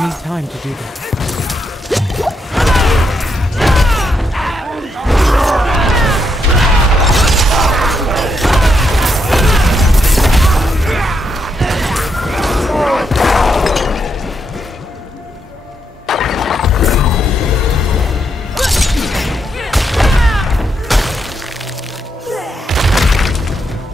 I need time to do that.